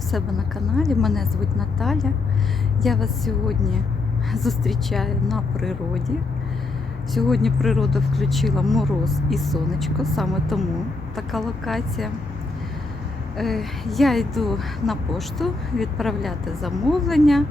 В себе на каналі. Мене звуть Наталя. Я вас сьогодні зустрічаю на природі. Сьогодні природа включила мороз і сонечко, саме тому така локація. Е, Я йду на пошту відправляти замовлення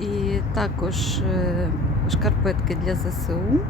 і також е, шкарпетки для ЗСУ.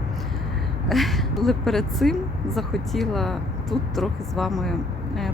Е, Але перед цим захотіла тут трохи з вами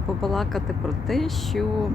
побалакати про те, що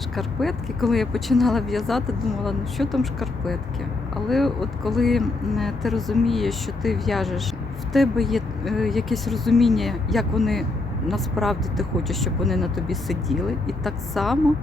шкарпетки, коли я починала в'язати, думала, ну що там шкарпетки. Але от коли ти розумієш, що ти в'яжеш, в тебе є е, якесь розуміння, як вони насправді ти хочеш, щоб вони на тобі сиділи. І так само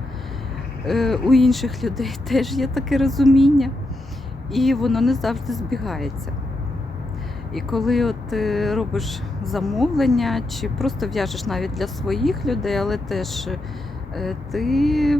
е, у інших людей теж є таке розуміння, і воно не завжди збігається. І коли от ти робиш замовлення, чи просто в'яжеш навіть для своїх людей, але теж е, ти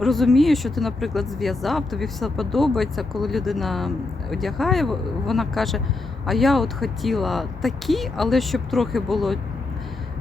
розумієш, що ти, наприклад, зв'язав, тобі все подобається, коли людина одягає, вона каже, а я от хотіла такі, але щоб трохи було,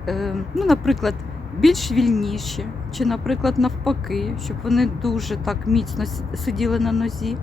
е, ну, наприклад, більш вільніші, чи, наприклад, навпаки, щоб вони дуже так міцно сиділи на нозі.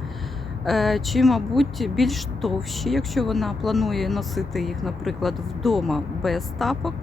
Е, Чи, мабуть, більш товщі, якщо вона планує носити їх, наприклад, вдома без тапок,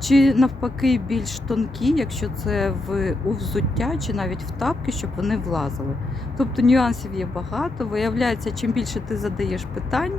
чи навпаки більш тонкі, якщо це в у взуття, чи навіть в тапки, щоб вони влазили. Тобто нюансів є багато. Виявляється, чим більше ти задаєш питань,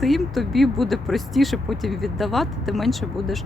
тим тобі буде простіше потім віддавати, ти менше будеш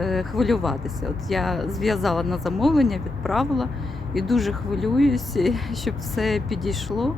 е, хвилюватися. От я зв'язала на замовлення, відправила і дуже хвилююсь, щоб все підійшло.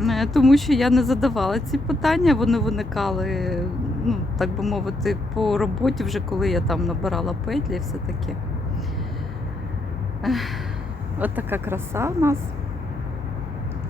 Е, Тому що я не задавала ці питання, вони виникали, ну, так би мовити, по роботі, вже коли я там набирала петлі все таке. От така краса в нас.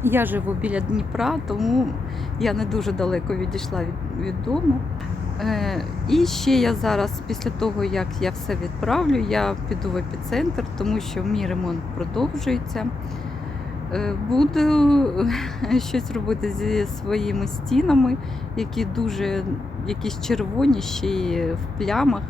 Я живу біля Дніпра, тому я не дуже далеко відійшла від, від дому. Е, І ще я зараз, після того, як я все відправлю, я піду в епіцентр, тому що мій ремонт продовжується. Е, Буду щось робити зі своїми стінами, які дуже якісь червоні, ще й в плямах.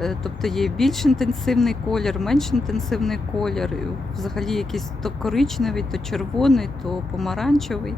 Е, Тобто є більш інтенсивний колір, менш інтенсивний колір, взагалі якийсь то коричневий, то червоний, то помаранчевий.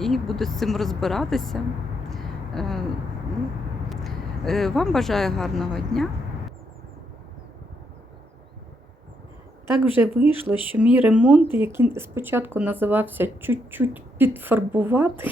І буду з цим розбиратися. Е, ну, е, Вам бажаю гарного дня. Так вже вийшло, що мій ремонт, який спочатку називався чуть-чуть підфарбувати,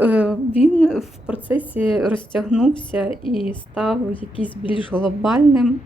е, він в процесі розтягнувся і став якийсь більш глобальним.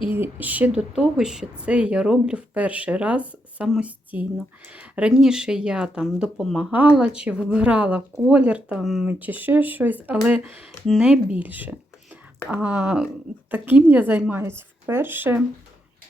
І ще до того, що це я роблю в перший раз самостійно. Раніше я там допомагала чи вибирала колір, там, чи ще щось, але не більше. А таким я займаюсь вперше.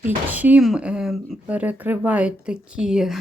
І чим е, перекривають такі е,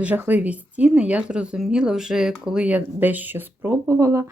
жахливі стіни, я зрозуміла вже, коли я дещо спробувала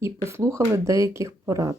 і послухала деяких порад.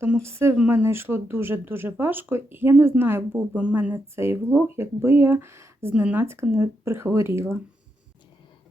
Тому все в мене йшло дуже-дуже важко, і я не знаю, був би в мене цей влог, якби я зненацька не прихворіла.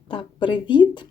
Так, привіт!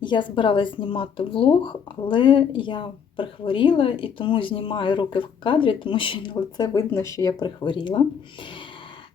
Я збиралась знімати влог, але я прихворіла і тому знімаю руки в кадрі, тому що на лице видно, що я прихворіла.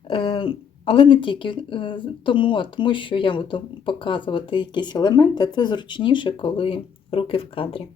Е, Але не тільки е, тому, тому що я буду показувати якісь елементи, це зручніше, коли руки в кадрі.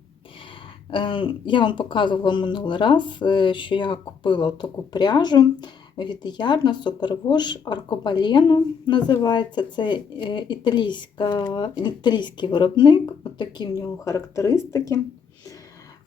Е, Я вам показувала минулий раз, що я купила таку пряжу від Ярна Superwash Arcobaleno називається. Це е, італійська, італійський виробник, от такі в нього характеристики.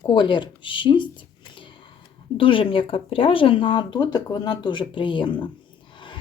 Колір 6. Дуже м'яка пряжа, на дотик вона дуже приємна.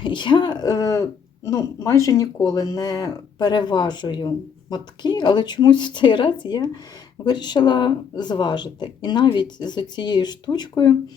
Я е, ну, майже ніколи не переважую мотки, але чомусь в цей раз я вирішила зважити. І навіть з цією штучкою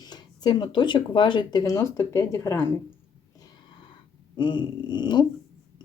цей моточок важить 95 грамів. Ну,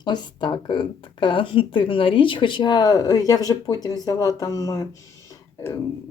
ось так, е, така дивна річ. Хоча е, я вже потім взяла там, е,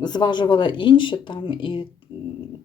зважувала інші, там і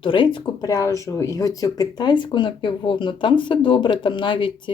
турецьку пряжу, і оцю китайську напіввовну. Там все добре, там навіть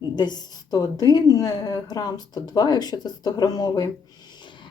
десь 101 грам, 102, якщо це 100 грамовий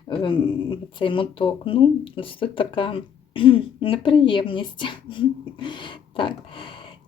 ем, цей моток. Ну, тут така неприємність. Так.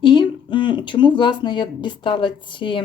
І чому, власне, я дістала ці,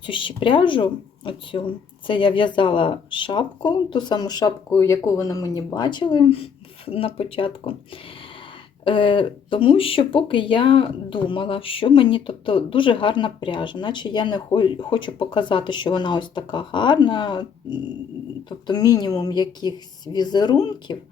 цю ще пряжу, оцю, це я в'язала шапку, ту саму шапку, яку вони мені бачили на початку. Е, Тому що поки я думала, що мені тобто, дуже гарна пряжа, наче я не хочу показати, що вона ось така гарна, тобто мінімум якихось візерунків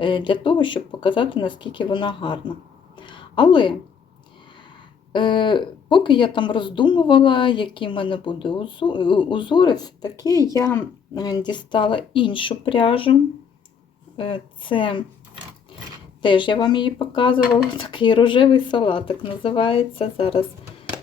для того, щоб показати, наскільки вона гарна. Але е, поки я там роздумувала, які в мене буде узори, все таке, я е, дістала іншу пряжу. Е, Це Теж я вам її показувала. Такий рожевий салатик називається. Зараз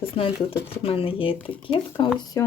знайду тут у мене є етикетка. Ось.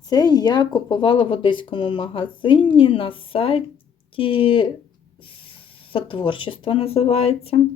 Це я купувала в одеському магазині на сайті Сотворчество називається.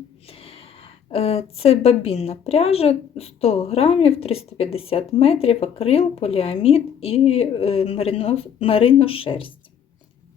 Е, Це бабінна пряжа 100 грамів, 350 метрів, акрил, поліамід і е, мерино, мериношерсть.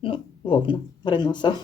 Ну, вовна мериносова.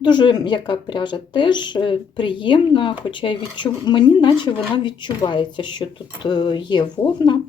Дуже м'яка пряжа теж е, приємна, хоча й відчув... мені наче вона відчувається, що тут є вовна.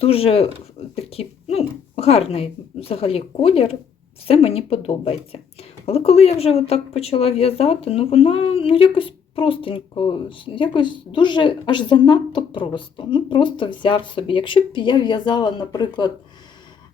Дуже такий ну, гарний взагалі колір, все мені подобається. Але коли я вже отак почала в'язати, ну вона ну, якось простенько, якось дуже аж занадто просто. Ну, Просто взяв собі. Якщо б я в'язала, наприклад,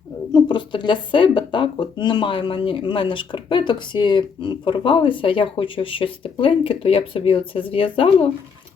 ну просто для себе, так, от немає в мене, шкарпеток, всі порвалися, я хочу щось тепленьке, то я б собі оце зв'язала.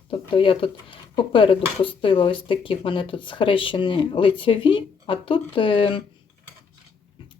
Тобто я тут попереду пустила ось такі в мене тут схрещені лицьові, а тут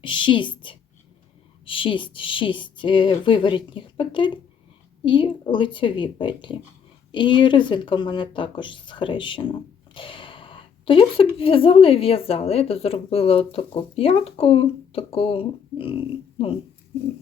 6, 6, 6 виворітніх петель і лицьові петлі. І резинка в мене також схрещена. То я собі в'язала і в'язала. Я зробила таку п'ятку, таку, ну,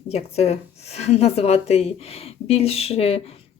як це назвати, її, більш,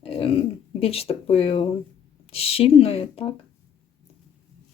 ем, більш такою щільною, так?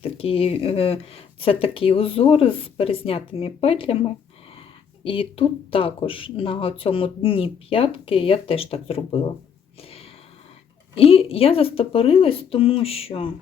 Такий, е, це такий узор з перезнятими петлями. І тут також на цьому дні п'ятки я теж так зробила. І я застопорилась, тому що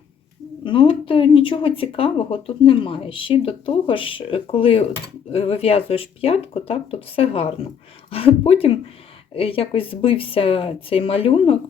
ну, от, е, нічого цікавого тут немає. Ще до того ж, коли е, вив'язуєш п'ятку, так, тут все гарно. Але потім е, якось збився цей малюнок.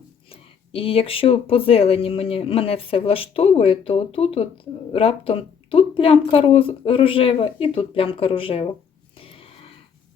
І якщо по зелені мені, мене все влаштовує, то тут от раптом тут плямка рожева і тут плямка рожева.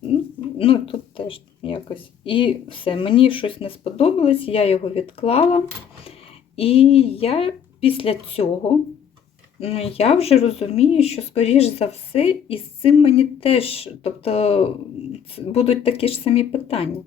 Ну, Ну, тут теж якось. І все, мені щось не сподобалось, я його відклала. І я після цього ну, я вже розумію, що, скоріш за все, із цим мені теж, тобто будуть такі ж самі питання.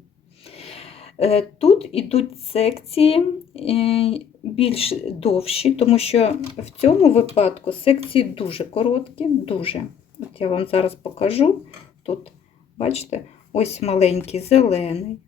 Е, Тут ідуть секції е, більш довші, тому що в цьому випадку секції дуже короткі, дуже. От я вам зараз покажу. Тут, бачите, ось маленький зелений,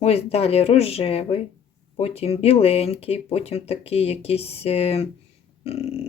ось далі рожевий, потім біленький, потім такий якийсь, е,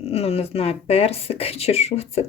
ну, не знаю, персик чи що це,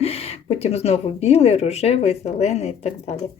потім знову білий, рожевий, зелений і так далі.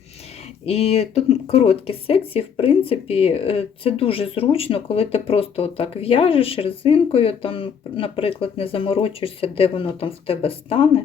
І тут короткі секції, в принципі, е, це дуже зручно, коли ти просто отак в'яжеш резинкою, там, наприклад, не заморочишся, де воно там в тебе стане,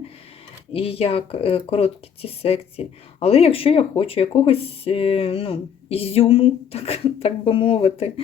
і як е, короткі ці секції. Але якщо я хочу якогось е, ну, ізюму, так, так би мовити,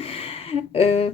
е,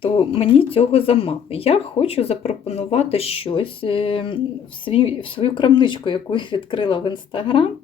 то мені цього замало. Я хочу запропонувати щось в, свій, в свою крамничку, яку я відкрила в інстаграм.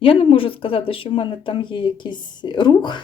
Я не можу сказати, що в мене там є якийсь рух,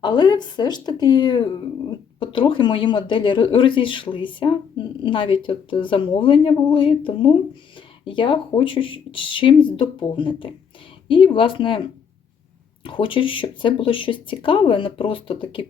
але все ж таки потрохи мої моделі розійшлися, навіть от замовлення були, тому я хочу чимось доповнити. І, власне, хочу, щоб це було щось цікаве, не просто такі,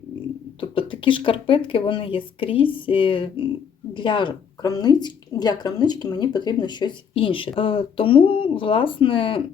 тобто такі шкарпетки вони є скрізь. е, Для крамнички, для крамнички мені потрібно щось інше. Е, Тому, власне,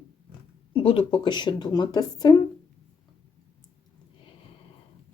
буду поки що думати з цим.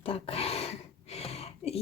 Так.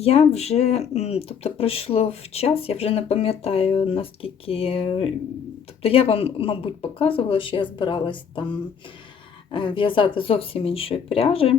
Я вже, тобто пройшло в час, я вже не пам'ятаю, наскільки. Тобто я вам, мабуть, показувала, що я збиралась там е, в'язати зовсім іншої пряжі.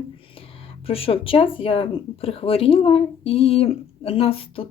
пройшов час, я прихворіла, і нас тут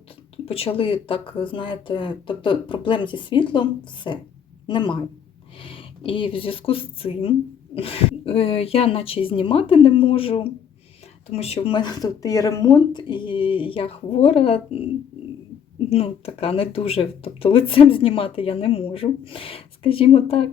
почали так, знаєте, тобто проблем зі світлом все, немає. І в зв'язку з цим е, я наче знімати не можу, тому що в мене тут і ремонт, і я хвора, ну, така не дуже, тобто лицем знімати я не можу, скажімо так.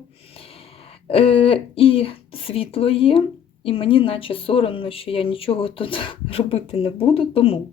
Е, і світло є, і мені наче соромно, що я нічого тут робити не буду. Тому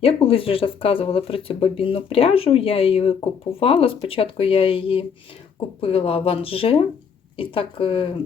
я колись вже розказувала про цю бабінну пряжу, я її купувала. Спочатку я її купила в Анже, і так е,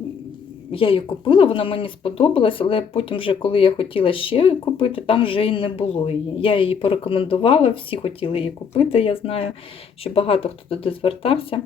я її купила, вона мені сподобалась, але потім, вже, коли я хотіла ще купити, там вже і не було її. Я її порекомендувала, всі хотіли її купити, я знаю, що багато хто туди звертався.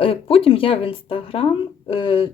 Е, Потім я в інстаграм е,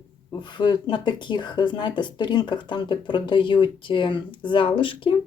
на таких, знаєте, сторінках, там, де продають е, залишки,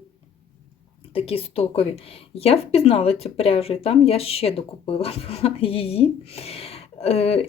такі стокові, я впізнала цю пряжу, і там я ще докупила її.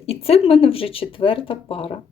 І це в мене вже четверта пара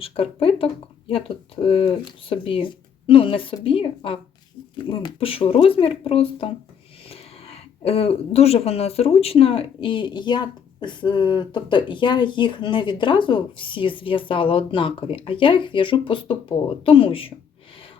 шкарпеток. Я тут е, собі, ну, не собі, а пишу розмір просто. Е, Дуже вона зручна, і я Тобто я їх не відразу всі зв'язала однакові, а я їх в'яжу поступово, тому що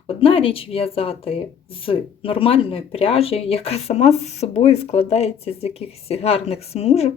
одна річ в'язати з нормальної пряжі, яка сама з собою складається з якихось гарних смужок,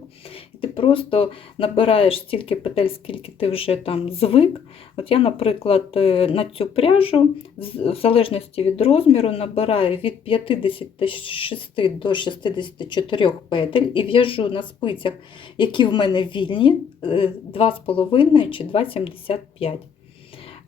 і ти просто набираєш стільки петель, скільки ти вже там звик. От я, наприклад, е, на цю пряжу, в залежності від розміру, набираю від 56 до 64 петель і в'яжу на спицях які в мене вільні, е, 2,5 чи 2,75.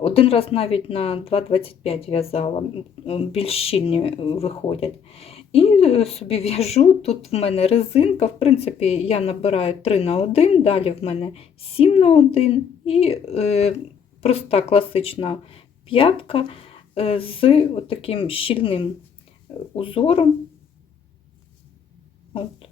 Один раз навіть на 2,25 в'язала, більш щільні виходять. І е, собі в'яжу. Тут в мене резинка. В принципі, я набираю 3 на 1, далі в мене 7 на 1 і е, проста класична п'ятка е, з таким щільним е, узором. От.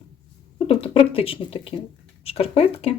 Ну, тобто практичні такі шкарпетки.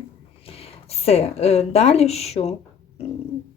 Все, е, далі що?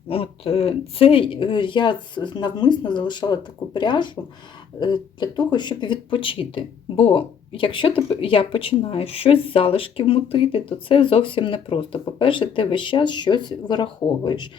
От, е, це е, я навмисно залишала таку пряжу е, для того, щоб відпочити. Бо якщо я починаю щось з залишків мутити, то це зовсім непросто. По-перше, ти весь час щось вираховуєш.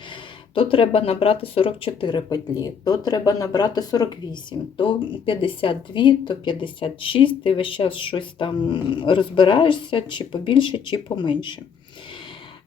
То треба набрати 44 петлі, то треба набрати 48, то 52, то 56. Ти весь час щось там розбираєшся, чи побільше, чи поменше.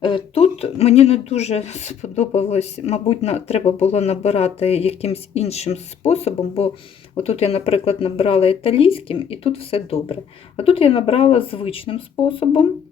Е, Тут мені не дуже сподобалось, мабуть, треба було набирати якимось іншим способом, бо отут я, наприклад, набирала італійським, і тут все добре. А тут я набрала звичним способом,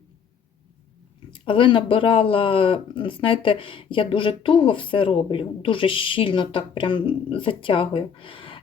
але набирала, знаєте, я дуже туго все роблю, дуже щільно так прям затягую.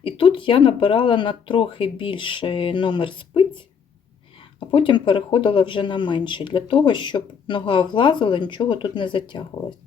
І тут я набирала на трохи більший номер спиць, а потім переходила вже на менший, для того, щоб нога влазила, нічого тут не затягувалось.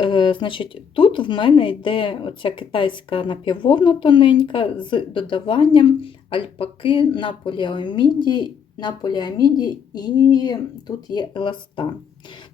Е, значить, тут в мене йде оця китайська напіввовна тоненька з додаванням альпаки на поліаміді, на поліаміді і тут є еластан.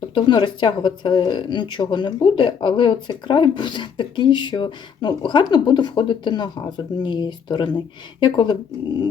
Тобто воно розтягуватися нічого не буде, але оцей край буде такий, що ну, гарно буде входити нога з однієї сторони. Я коли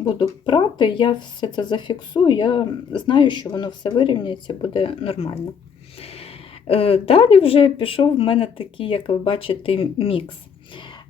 буду прати, я все це зафіксую, я знаю, що воно все вирівняється, буде нормально. Е, Далі вже пішов в мене такий, як ви бачите, мікс.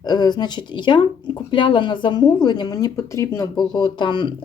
Е, Значить, я купляла на замовлення, мені потрібно було там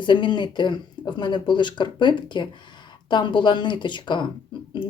замінити, в мене були шкарпетки, там була ниточка,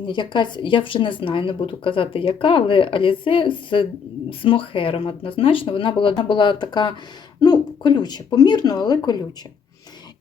якась, я вже не знаю, не буду казати, яка, але Алізе з, з мохером однозначно. Вона була, вона була така ну, колюча, помірно, але колюча.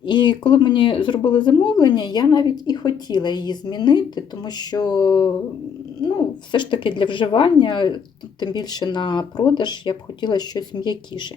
І коли мені зробили замовлення, я навіть і хотіла її змінити, тому що ну, все ж таки для вживання, тим більше на продаж, я б хотіла щось м'якіше.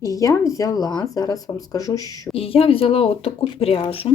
І я взяла, зараз вам скажу, що. І я взяла от таку пряжу.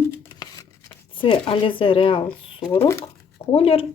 Це Alize Real 40, колір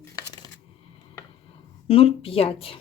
05.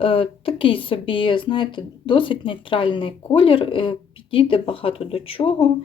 Е, Такий собі, знаєте, досить нейтральний колір, е, підійде багато до чого.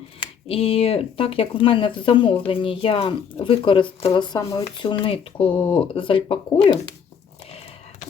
І так як в мене в замовленні я використала саме цю нитку з альпакою,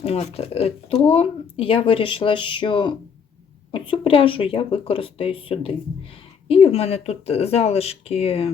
от, е, то я вирішила, що оцю пряжу я використаю сюди. І в мене тут залишки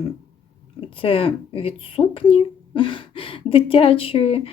це від сукні дитячої.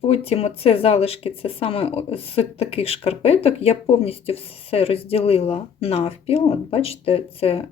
Потім оце залишки, це саме з таких шкарпеток. Я повністю все розділила навпіл. От бачите, це,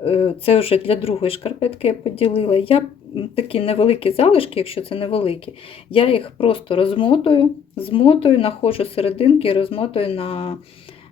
е, це вже для другої шкарпетки я поділила. Я такі невеликі залишки, якщо це невеликі, я їх просто розмотую, змотую, находжу серединки і розмотую на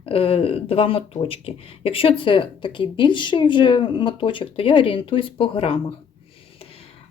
е, два моточки. Якщо це такий більший вже моточок, то я орієнтуюсь по грамах.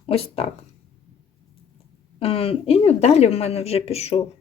Ось так. Ем, І далі в мене вже пішов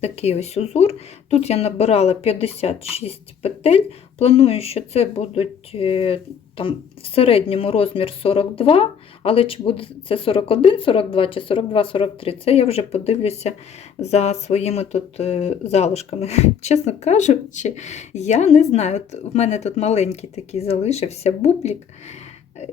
такий ось узор. Тут я набирала 56 петель. Планую, що це будуть е, там, в середньому розмір 42, але чи буде це 41, 42 чи 42, 43, це я вже подивлюся за своїми тут е, залишками. Чесно кажучи, я не знаю. От в мене тут маленький такий залишився бублік.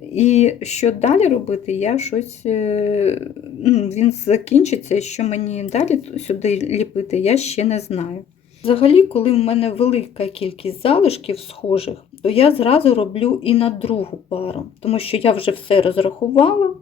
І що далі робити, я щось, е, ну, він закінчиться, що мені далі сюди ліпити, я ще не знаю. Взагалі, коли в мене велика кількість залишків схожих, то я зразу роблю і на другу пару, тому що я вже все розрахувала,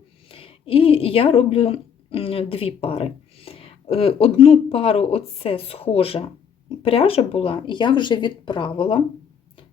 і я роблю дві пари. Е, Одну пару, оце схожа пряжа була, я вже відправила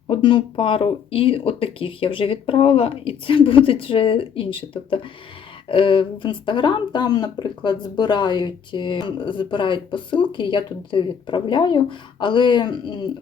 одну пару, і отаких я вже відправила, і це будуть вже інші. Тобто е, в інстаграм там, наприклад, збирають, е, збирають посилки, я туди відправляю, але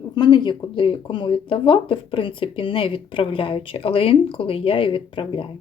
в мене є куди кому віддавати, в принципі, не відправляючи, але інколи я і відправляю.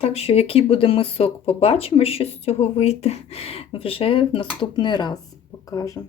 Так що, який буде мисок, побачимо, що з цього вийде вже в наступний раз покажемо.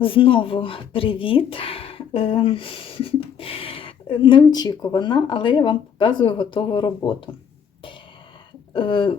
Знову привіт. Ем, Неочікувана, але я вам показую готову роботу. Е,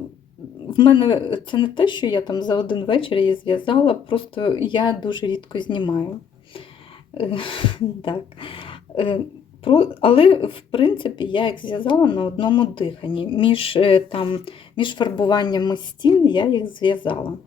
В мене це не те, що я там за один вечір її зв'язала, просто я дуже рідко знімаю. Е, Так. Е, але, в принципі, я їх зв'язала на одному диханні. Між, там, між фарбуваннями стін я їх зв'язала.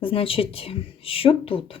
Значить, що тут?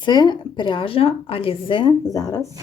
Це пряжа Alize зараз.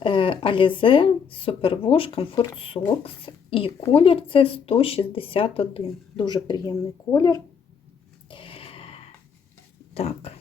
Е, Alize Superwash Comfort Socks. І колір це 161. Дуже приємний колір. Так.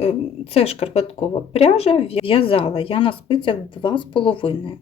Е, Це шкарпеткова пряжа. В'язала я на спицях 2,5.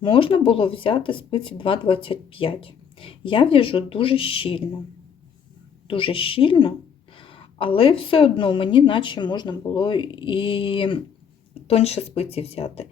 Можна було взяти спиці 2,25. Я в'яжу дуже щільно. Дуже щільно. Але все одно мені наче можна було і тоньше спиці взяти.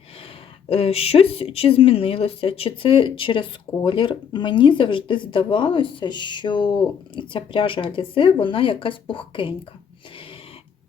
Е, Щось чи змінилося, чи це через колір. Мені завжди здавалося, що ця пряжа Alize, вона якась пухкенька.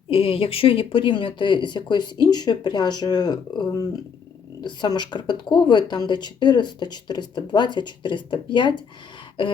І якщо її порівнювати з якоюсь іншою пряжею, ем, саме шкарпетковою, там де 400, 420, 405 е,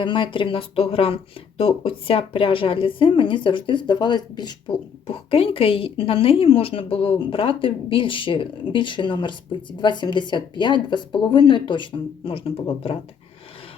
метрів на 100 грам, то оця пряжа Alize мені завжди здавалась більш пухкенька, і на неї можна було брати більші, більший номер спиці, 2,75, 2,5 точно можна було брати.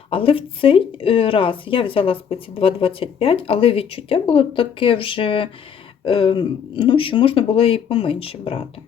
Але в цей е, раз я взяла спиці 2,25, але відчуття було таке вже, е, ну, що можна було її поменше брати.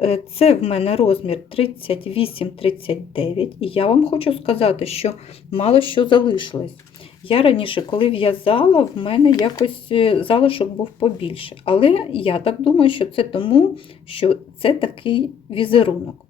Е, Це в мене розмір 38-39, і я вам хочу сказати, що мало що залишилось. Я раніше, коли в'язала, в мене якось е, залишок був побільше. Але я так думаю, що це тому, що це такий візерунок.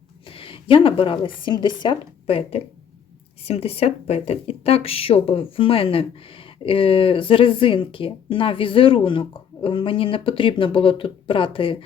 Я набирала 70 петель. 70 петель. І так, щоб в мене е, з резинки на візерунок мені не потрібно було тут брати,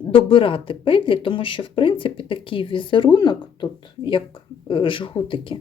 добирати петлі, тому що, в принципі, такий візерунок, тут, як е, жгутики,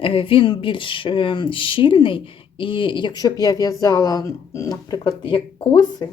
е, він більш е, щільний. І якщо б я в'язала, наприклад, як коси,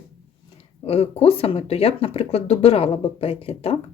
е, косами, то я б, наприклад, добирала би петлі. так?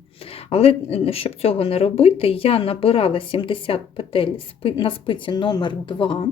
Але е, щоб цього не робити, я набирала 70 петель на спиці номер 2.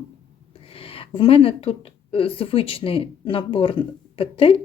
В мене тут е, звичний набор петель,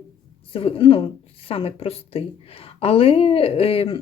ну, саме простий. Але е,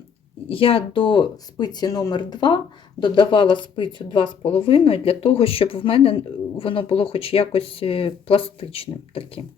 я до спиці номер 2 додавала спицю 2,5 для того, щоб в мене воно було хоч якось е, пластичним таким.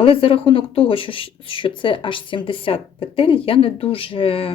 Але за рахунок того, що, що це аж 70 петель, я не дуже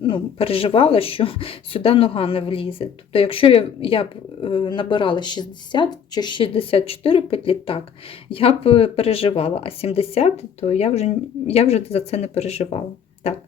ну, переживала, що сюди нога не влізе. Тобто, якщо я, я б е, набирала 60 чи 64 петлі, так, я б е, переживала, а 70, то я вже, я вже за це не переживала. Так.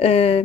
Е,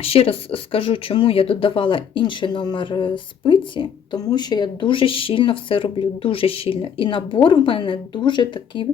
Ще раз скажу, чому я додавала інший номер е, спиці, тому що я дуже щільно все роблю, дуже щільно. І набор в мене дуже такий,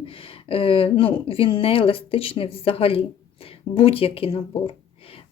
е, ну, він не еластичний взагалі. Будь-який набор.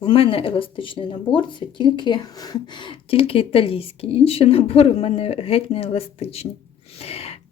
В мене еластичний набор це тільки, тільки італійський. Інші набори в мене геть не еластичні.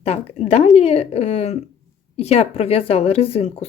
Так, далі е, я пров'язала резинку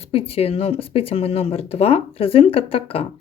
спицями номер 2 Резинка така.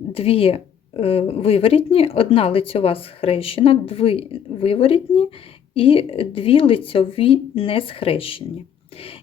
Дві е, виворітні, одна лицьова схрещена, дві виворітні і дві лицьові не схрещені.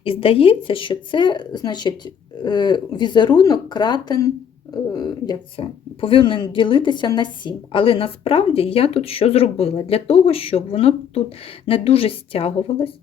І здається, що це значить, е, візерунок кратен, е, як це, повинен ділитися на 7. Але насправді я тут що зробила? Для того, щоб воно тут не дуже стягувалось,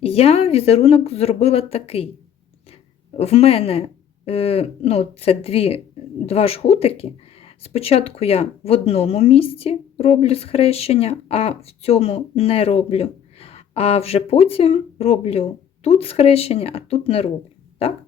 я візерунок зробила такий. В мене ну, це дві, два жгутики. Спочатку я в одному місці роблю схрещення, а в цьому не роблю. А вже потім роблю тут схрещення, а тут не роблю. Так?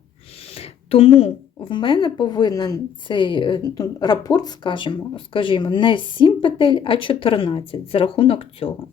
Тому в мене повинен цей е, ну, рапорт, скажімо, скажімо, не 7 петель, а 14 за рахунок цього.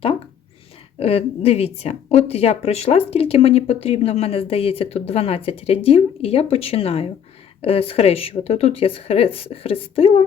Так? Е, Дивіться, от я пройшла, скільки мені потрібно, в мене здається, тут 12 рядів, і я починаю е, схрещувати. Тут я схре- схрестила,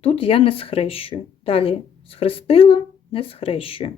тут я не схрещую. Далі схрестила, не схрещую.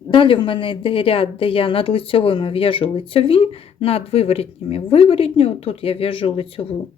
Далі в мене йде ряд, де я над лицьовими в'яжу лицьові, над виворітніми виворітню. Тут я в'яжу лицьову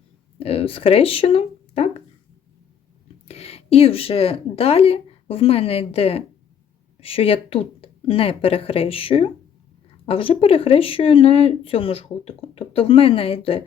е, схрещену. Так? І вже далі в мене йде, що я тут не перехрещую, а вже перехрещую на цьому ж гутику. Тобто в мене йде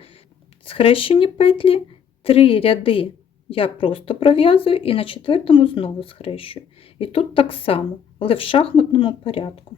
схрещені петлі, три ряди я просто пров'язую і на четвертому знову схрещую. І тут так само, але в шахматному порядку.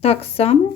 Так само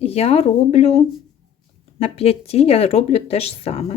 я роблю на п'яті, я роблю те ж саме.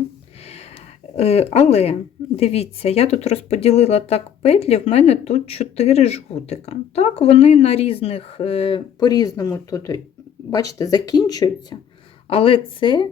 Е, Але дивіться, я тут розподілила так петлі, в мене тут 4 жгутика. Так, вони на різних, е, по-різному тут, бачите, закінчуються. Але це,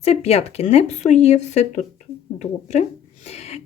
це п'ятки не псує, все тут добре.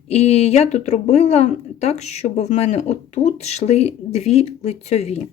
І я тут робила так, щоб в мене отут йшли дві лицьові.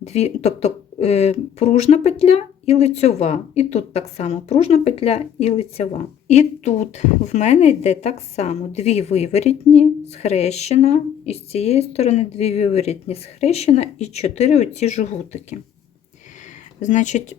Дві, тобто е, пружна петля і лицьова. І тут так само пружна петля і лицьова. І тут в мене йде так само дві виворітні, схрещена, і з цієї сторони дві виворітні, схрещена, і чотири оці жгутики. Значить,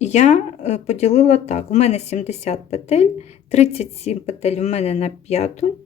я е, поділила так: у мене 70 петель, 37 петель у мене на п'яту,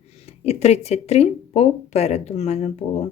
і 33 попереду в мене було.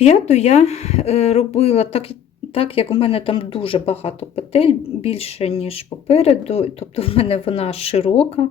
П'яту я е, робила так, так, як у мене там дуже багато петель, більше, ніж попереду, тобто в мене вона широка.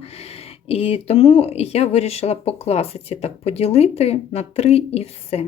І тому я вирішила по класиці так поділити на 3 і все.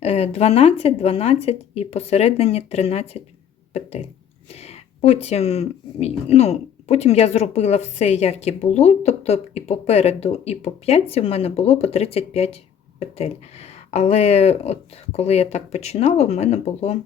Е, 12, 12 і посередині 13 петель. Потім, ну, потім я зробила все, як і було, тобто і попереду, і по п'ятці в мене було по 35 петель. Але от коли я так починала, в мене було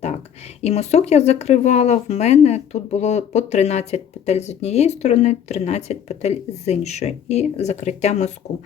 так. І мисок я закривала, в мене тут було по 13 петель з однієї сторони, 13 петель з іншої, і закриття миску.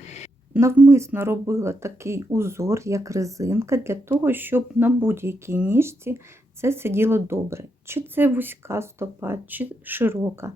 Навмисно робила такий узор, як резинка, для того, щоб на будь-якій ніжці це сиділо добре. Чи це вузька стопа, чи широка.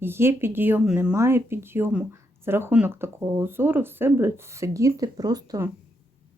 Є підйом, немає підйому. За рахунок такого узору все буде сидіти просто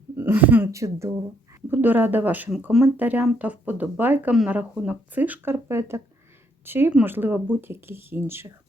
чудово. Буду рада вашим коментарям та вподобайкам на рахунок цих шкарпеток, чи, можливо, будь-яких інших.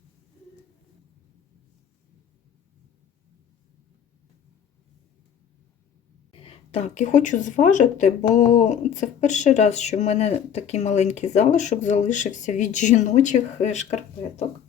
Так, і хочу зважити, бо це в перший раз, що в мене такий маленький залишок залишився від жіночих е, шкарпеток.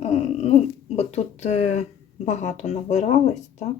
ну, бо тут е, багато набиралось, так?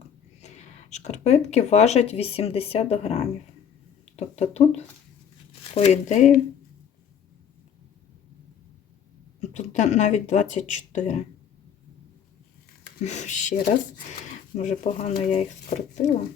Шкарпетки важать 80 грамів. Тобто тут, по ідеї, тут навіть 24. Ще раз. Може, погано я їх скрутила.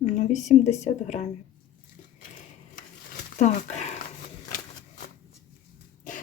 Ну, 80 грамів. Так.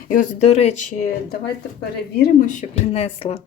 І ось, до речі, давайте перевіримо, щоб я несла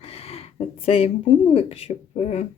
цей бублик, щоб, е,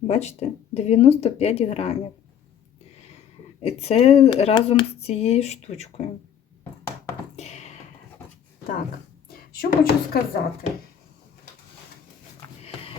бачите, 95 грамів. І це разом з цією штучкою. Так, що хочу сказати,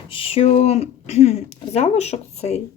що залишок цей,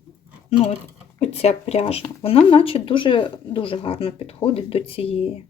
ну, оця пряжа, вона наче дуже, дуже гарно підходить до цієї.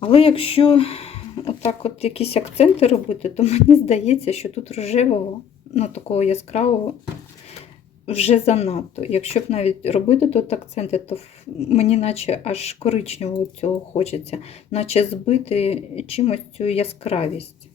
Але якщо отак от якісь акценти робити, то мені здається, що тут рожевого, ну такого яскравого, вже занадто. Якщо б навіть робити тут акценти, то мені наче аж коричневого цього хочеться, наче збити чимось цю яскравість.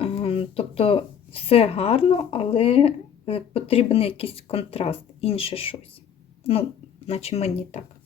Ем, Тобто все гарно, але е, потрібен якийсь контраст, інше щось. Ну, наче мені так.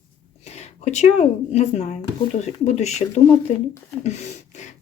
Хоча не знаю, буду, буду ще думати.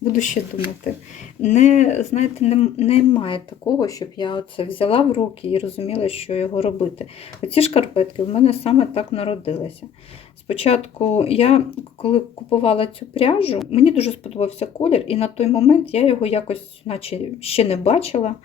Буду ще думати. Не, знаєте, не, немає такого, щоб я оце взяла в руки і розуміла, що його робити. Оці шкарпетки в мене саме так народилися. Спочатку я, коли купувала цю пряжу, мені дуже сподобався колір, і на той момент я його якось, наче ще не бачила.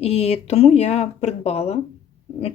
І тому я придбала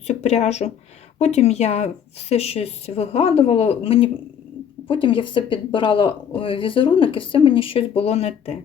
цю пряжу. Потім я все щось вигадувала, мені, потім я все підбирала е, візерунок і все мені щось було не те.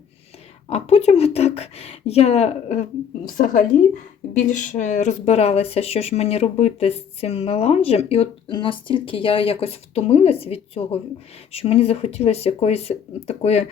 А потім отак я е, взагалі більше розбиралася, що ж мені робити з цим меланжем. І от настільки я якось втомилась від цього, що мені захотілося якоїсь такої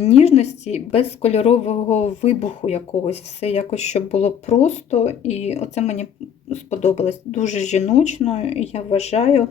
ніжності без кольорового вибуху якогось. Все якось щоб було просто. І оце мені сподобалось. Дуже жіночно, я вважаю.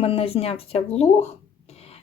Мене знявся влог.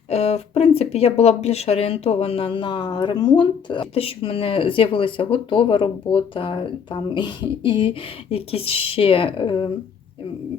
Е, В принципі, я була більш орієнтована на ремонт. Те, що в мене з'явилася готова робота, там, і, і якісь ще, е,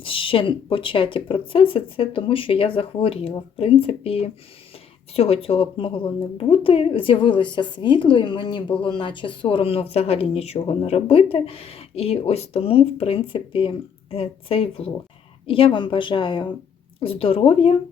ще початі процеси, це тому, що я захворіла. В принципі, всього цього б могло не бути. З'явилося світло, і мені було наче соромно взагалі нічого не робити. І ось тому, в принципі, е, цей влог. Я вам бажаю здоров'я,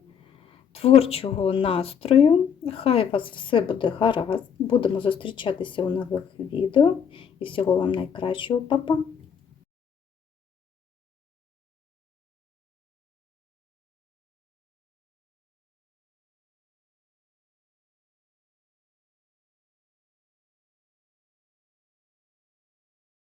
творчого настрою. Хай вас все буде гаразд. Будемо зустрічатися у нових відео. І всього вам найкращого, Па-па!